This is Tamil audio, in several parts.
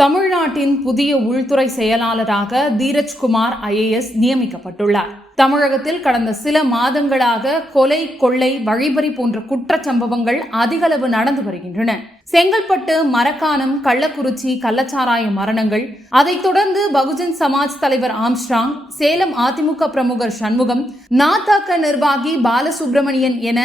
தமிழ்நாட்டின் புதிய உள்துறை செயலாளராக தீரஜ்குமார் ஐஏஎஸ் நியமிக்கப்பட்டுள்ளார். தமிழகத்தில் கடந்த சில மாதங்களாக கொலை கொள்ளை வழிபறி போன்ற குற்றச்சம்பவங்கள் அதிகளவு நடந்து வருகின்றன. செங்கல்பட்டு மரக்காணம் கள்ளக்குறிச்சி கள்ளச்சாராய மரணங்கள் அதைத் தொடர்ந்து பகுஜன் சமாஜ் தலைவர் ஆம்ஸ்ட்ராங் சேலம் அதிமுக பிரமுகர் சண்முகம் நாத்தாக்க நிர்வாகி பாலசுப்ரமணியன் என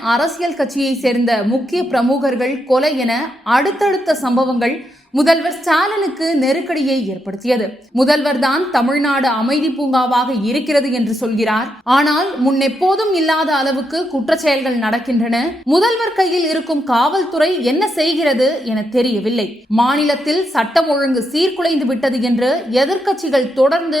அரசியல் கட்சியைச் சேர்ந்த முக்கிய பிரமுகர்கள் கொலை என அடுத்தடுத்த சம்பவங்கள் முதல்வர் ஸ்டாலினுக்கு நெருக்கடியை ஏற்படுத்தியது. முதல்வர் தான் தமிழ்நாடு அமைதி பூங்காவாக இருக்கிறது என்று சொல்கிறார். ஆனால் முன்னெப்போதும் இல்லாத அளவுக்கு குற்றச்செயல்கள் நடக்கின்றன. முதல்வர் கையில் இருக்கும் காவல்துறை என்ன செய்கிறது என தெரியவில்லை. மாநிலத்தில் சட்டம் ஒழுங்கு சீர்குலைந்து விட்டது என்று எதிர்க்கட்சிகள் தொடர்ந்து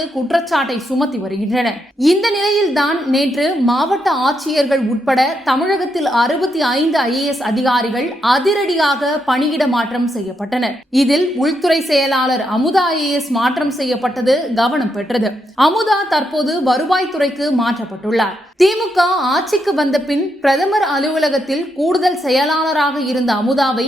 குற்றச்சாட்டை சுமத்தி வருகின்றன. இந்த நிலையில்தான் நேற்று மாவட்ட ஆட்சியர்கள் உட்பட தமிழகத்தில் அறுபத்தி ஐந்து ஐஏஎஸ் அதிகாரிகள் அதிரடியாக பணியிட மாற்றம் செய்யப்பட்டனர். இதில் உள்துறை செயலாளர் அமுதா ஐஏஎஸ் மாற்றம் செய்யப்பட்டது கவனம் பெற்றது. அமுதா தற்போது வருவாய்த்துறைக்கு மாற்றப்பட்டுள்ளார். திமுக ஆட்சிக்கு வந்த பின் பிரதமர் அலுவலகத்தில் கூடுதல் செயலாளராக இருந்த அமுதாவை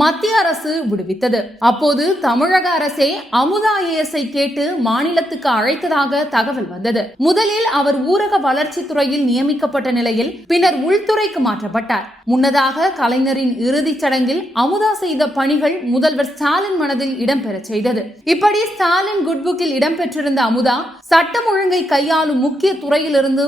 மத்திய அரசு விடுவித்தது. அப்போது தமிழக அரசே அமுதா ஐஏஎஸ்ஐ கேட்டு மாநிலத்துக்கு அழைத்ததாக தகவல் வந்தது. முதலில் அவர் ஊரக வளர்ச்சித்துறையில் நியமிக்கப்பட்ட நிலையில் பின்னர் உள்துறைக்கு மாற்றப்பட்டார். முன்னதாக கலைஞரின் இறுதிச் சடங்கில் அமுதா செய்த பணிகள் முதல்வர் ஸ்டாலின் ஸ்டாலின் மனதில் இடம்பெறச் செய்தது. இப்படி ஸ்டாலின் குட்புக்கில் இடம்பெற்றிருந்த அமுதா சட்டம் ஒழுங்கை கையாளும் முக்கிய துறையிலிருந்து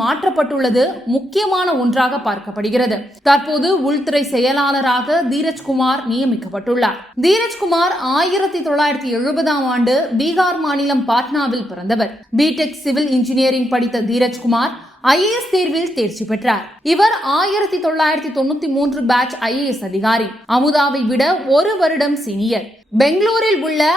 மாற்றப்பட்டுள்ளது முக்கியமான ஒன்றாக பார்க்கப்படுகிறது. தற்போது உள்துறை செயலாளராக தீரஜ்குமார் நியமிக்கப்பட்டுள்ளார். தீரஜ்குமார் ஆயிரத்தி தொள்ளாயிரத்தி எழுபதாம் ஆண்டு பீகார் மாநிலம் பாட்னாவில் பிறந்தவர். பிடெக் சிவில் இன்ஜினியரிங் படித்த தீரஜ்குமார் ஐஏஎஸ் தேர்வில் தேர்ச்சி பெற்றார். இவர் ஆயிரத்தி தொள்ளாயிரத்தி தொண்ணூத்தி மூன்று பேட்ச் ஐஏஎஸ் அதிகாரி. அமுதாவை விட ஒரு வருடம் சீனியர் பெங்களூரில் உள்ள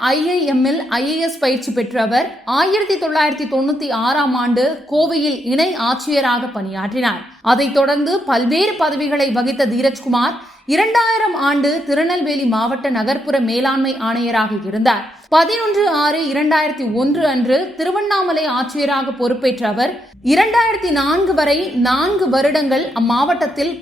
ஐஐஎம்மில் ஐஏஎஸ் பயிற்சி பெற்றவர் ஆயிரத்தி தொள்ளாயிரத்தி தொண்ணூத்தி ஆறாம் ஆண்டு கோவையில் இணை ஆட்சியராக பணியாற்றினார். அதைத் தொடர்ந்து பல்வேறு பதவிகளை வகித்த தீரஜ்குமார் இரண்டாயிரம் ஆண்டு திருநெல்வேலி மாவட்ட நகர்ப்புற மேலாண்மை ஆணையராக இருந்தார். பதினொன்று ஆறு இரண்டாயிரத்தி ஒன்று அன்று திருவண்ணாமலை ஆட்சியராக பொறுப்பேற்ற அவர் இரண்டாயிரத்தி நான்கு வரை நான்கு வருடங்கள் அம்மாவட்டத்தில்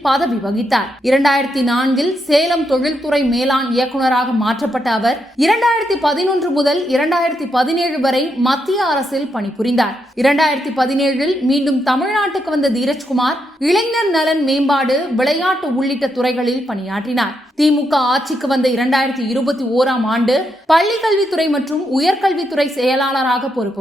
பதவி வகித்தார். இரண்டாயிரத்தி நான்கில் சேலம் தொழில்துறை மேலாண் இயக்குநராக மாற்றப்பட்ட அவர் இரண்டாயிரத்தி பதினொன்று முதல் இரண்டாயிரத்தி பதினேழு வரை மத்திய அரசில் பணிபுரிந்தார். இரண்டாயிரத்தி பதினேழில் மீண்டும் தமிழ்நாட்டுக்கு வந்த தீரஜ்குமார் இளைஞர் நலன் மேம்பாடு விளையாட்டு உள்ளிட்ட துறைகளில் பணியாற்றினார். திமுக ஆட்சிக்கு வந்த இரண்டாயிரத்தி இருபத்தி ஓராம் ஆண்டு பள்ளி கல்வித்துறை மற்றும் உயர்கல்வித்துறை செயலாளராக பொறுப்பு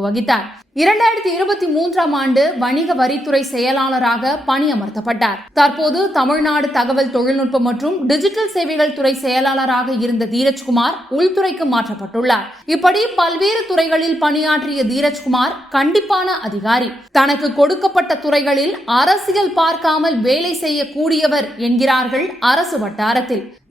வகித்தார். இரண்டாயிரத்தி இருபத்தி மூன்றாம் ஆண்டு வணிக வரித்துறை செயலாளராக பணியமர்த்தப்பட்டார். தற்போது தமிழ்நாடு தகவல் தொழில்நுட்பம் மற்றும் டிஜிட்டல் சேவைகள் துறை செயலாளராக இருந்த தீரஜ்குமார் உள்துறைக்கு மாற்றப்பட்டுள்ளார். இப்படி பல்வேறு துறைகளில் பணியாற்றிய தீரஜ்குமார் கண்டிப்பான அதிகாரி. தனக்கு கொடுக்கப்பட்ட துறைகளில் அரசியல் பார்க்காமல் வேலை செய்யக்கூடியவர் என்கிறார்கள் அரசு வட்டாரத்தில்.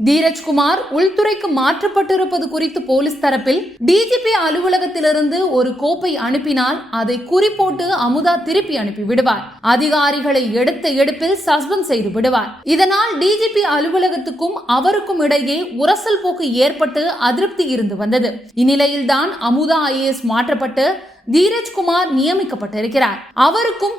தீரஜ்குமார் உள்துறைக்கு மாற்றப்பட்டிருப்பது குறித்து போலீஸ் தரப்பில் டிஜிபி அலுவலகத்திலிருந்து ஒரு கோப்பை அனுப்பினால் அதை குறிப்போட்டு அமுதா திருப்பி அனுப்பி விடுவார். அதிகாரிகளை எடுத்த எடுப்பில் சஸ்பெண்ட் செய்து விடுவார். இதனால் டிஜிபி அலுவலகத்துக்கும் அவருக்கும் இடையே உரசல் போக்கு ஏற்பட்டு அதிருப்தி இருந்து வந்தது. இந்நிலையில்தான் அமுதா ஐஏஎஸ் மாற்றப்பட்டு தீரஜ்குமார் நியமிக்கப்பட்டிருக்கிறார். அவருக்கும்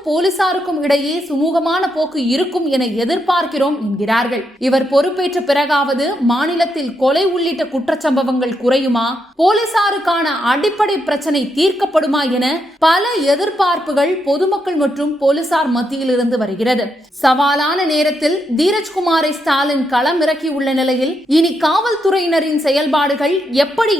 போலீசாருக்கும் இடையே சுமூகமான போக்கு இருக்கும் என எதிர்பார்க்கிறோம் என்கிறார்கள். இவர் பொறுப்பேற்ற பிறகாவது மாநிலத்தில் கொலை உள்ளிட்ட குற்றச்சம்பவங்கள் குறையுமா? போலீசாருக்கான அடிப்படை பிரச்சனை தீர்க்கப்படுமா என பல எதிர்பார்ப்புகள் பொதுமக்கள் மற்றும் போலீசார் மத்தியில் இருந்து வருகிறது. சவாலான நேரத்தில் தீரஜ்குமாரை ஸ்டாலின் களம் இறக்கியுள்ள நிலையில் இனி காவல்துறையினரின் செயல்பாடுகள் எப்படி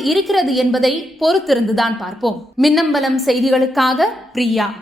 இருக்கிறது என்பதை பொறுத்திருந்துதான் பார்ப்போம். மின்னம்பலம் செய்திகளுக்காக பிரியா.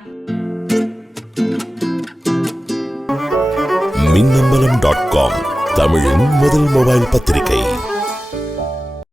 மின்னம்பலம் டாட் காம் தமிழின் முதல் மொபைல் பத்திரிகை.